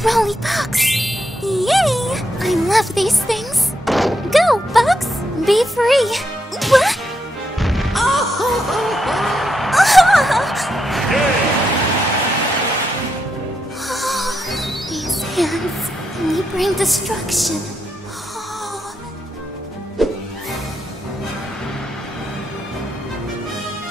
Rolly box! Yay! I love these things. Go, box! Be free! What? Oh! Oh! These hands, only bring destruction.